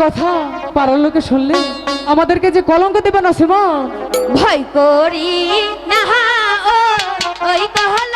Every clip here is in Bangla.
কথা পাড়ার লোকে শুনলে আমাদেরকে যে কলঙ্ক দেবে না, সিমন? ভয় করি না ওই কহলো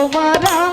তোমার